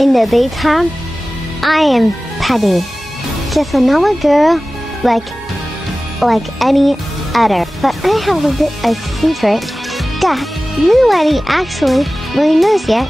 In the daytime, I am Penny. Just another girl like like any other. But I have a bit of secret that nobody actually really knows yet.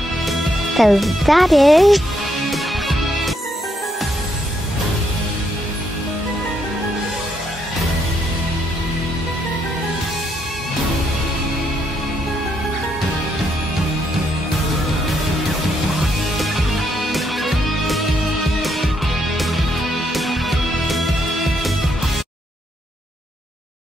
So that is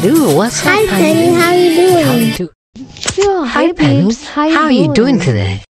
Dude, what's Hi up, Penny, how you doing? How you do- Hi, Penny. How are you doing? today?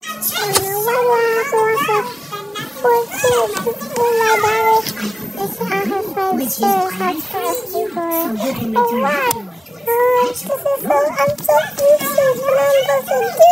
I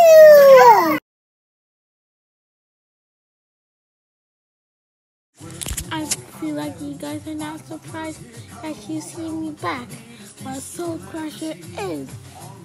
you guys are not surprised that you see me back. But Soul Crusher is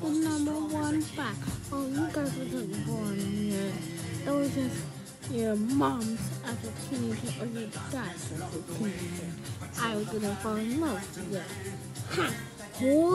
the number one back. Oh, you guys were just born here. It was just your mom's as a teenager or your dad's as a teenager. I was gonna fall in love you. Ha! Yeah!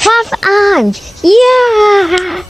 Pop on! Yeah!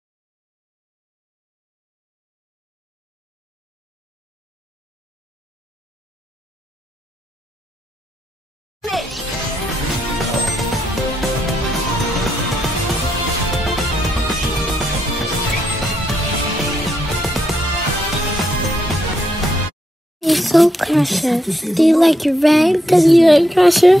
Soul Crusher, do you like your red? Does you like Crusher?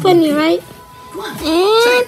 Funny, right? And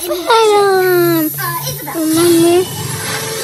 fight on! Remember,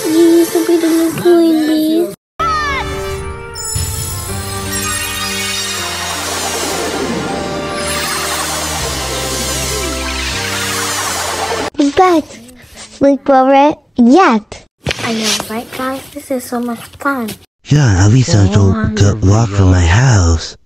you used to be the new queen bee. But sleep over it yet. I know, right, guys? This is so much fun. Yeah, at least I don't get locked in my house.